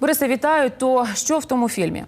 Борисе, вітаю. То що в тому фільмі?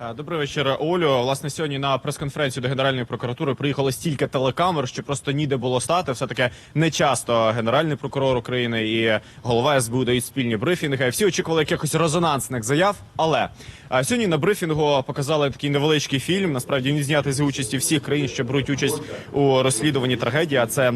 Е, Добрий вечір, Олю. Власне, сьогодні на прес-конференцію до Генеральної прокуратури приїхало стільки телекамер, що просто ніде було стати. Все таки не часто генеральний прокурор України і голова СБУ дають спільні брифінги. Всі очікували якихось резонансних заяв. Але е, сьогодні на брифінгу показали такий невеличкий фільм. Насправді він знятий за участі всіх країн, що беруть участь у розслідуванні трагедії. А це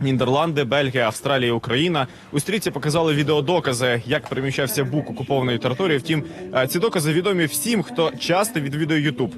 Нідерланди, Бельгія, Австралія, Україна у стрічці показали відеодокази, як переміщався бук окупованої території. Втім, е, ці докази відомі всім, хто часто відвідує Ютуб.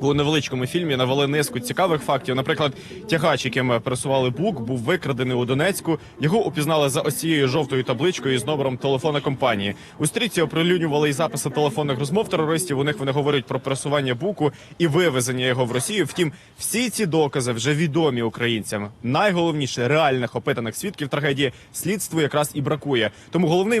У невеличкому фільмі навели низку цікавих фактів. Наприклад, тягач, яким пересували бук, був викрадений у Донецьку. Його упізнали за ось цією жовтою табличкою з номером телефона компанії. У стрічці оприлюднювали і записи телефонних розмов терористів. У них вони говорять про пересування буку і вивезення його в Росію. Втім, всі ці докази вже відомі українцям. Найголовніше реальних опитаних свідків трагедії слідству якраз і бракує. Тому головний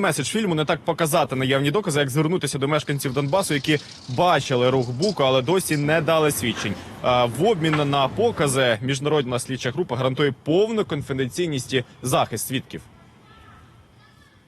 меседж фільму не так показати наявні докази, як звернутися до мешканців Донбасу, які бачили рух буку, але досі не дали свідчень. А, В обмін на покази міжнародна слідча група гарантує повну конфіденційність і захист свідків.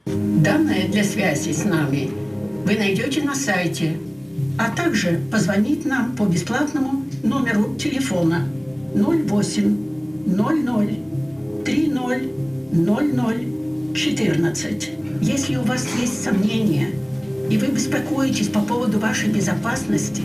Данные для связи с нами вы найдете на сайте, а также позвонить нам по бесплатному номеру телефона 08 00 30 00 14. Если у вас есть сомнения и вы беспокоитесь по поводу вашей безопасности,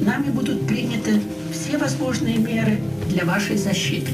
нами будут приняты все возможные меры для вашей защиты.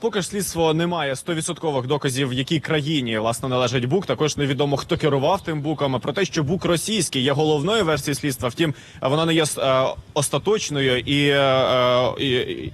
Поки ж слідство не має 100% доказів, в якій країні власне належить бук. Також невідомо хто керував тим буком. Про те, що бук російський є головною версією слідства. Втім, вона не є е, остаточною і, е, і,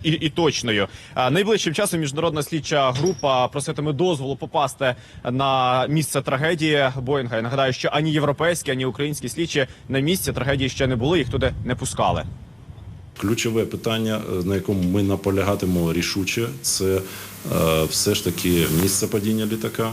і, і точною. Найближчим часом міжнародна слідча група проситиме дозволу попасти на місце трагедії Боїнга. Я нагадаю, що ані європейські, ані українські слідчі на місці трагедії ще не були. Їх туди не пускали. Ключове питання, е, на якому ми наполягатимемо рішуче, це е, все ж таки місце падіння літака,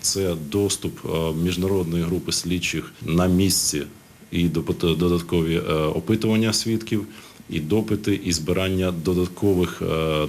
це доступ е, міжнародної групи слідчих на місці і додаткові опитування свідків, і допити, і збирання додаткових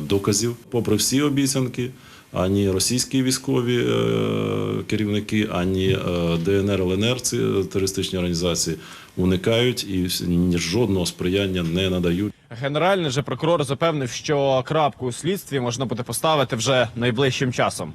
доказів. Попри всі обіцянки, ані російські військові е, керівники, ані е, ДНР, ЛНР, ці е, терористичні організації уникають і ні- жодного сприяння не надають. Генеральний же прокурор запевнив, що крапку у слідстві можна буде поставити вже найближчим часом.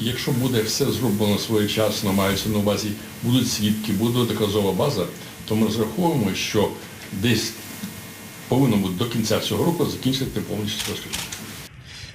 Якщо буде все зроблено своєчасно, маються на увазі, будуть свідки, буде доказова база, то ми розраховуємо, що десь повинно бути до кінця цього року закінчити повністю розслідування.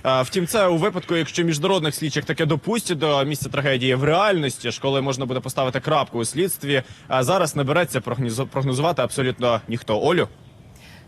Втім, це у випадку, якщо міжнародних слідчих таке допустять до місця трагедії в реальності, ж коли можна буде поставити крапку у слідстві, зараз не береться прогнозу- прогнозувати абсолютно ніхто. Олю.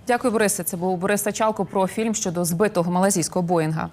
Дякую, Борисе. Це був Борис Сачалко про фільм щодо збитого малазійського Боїнга.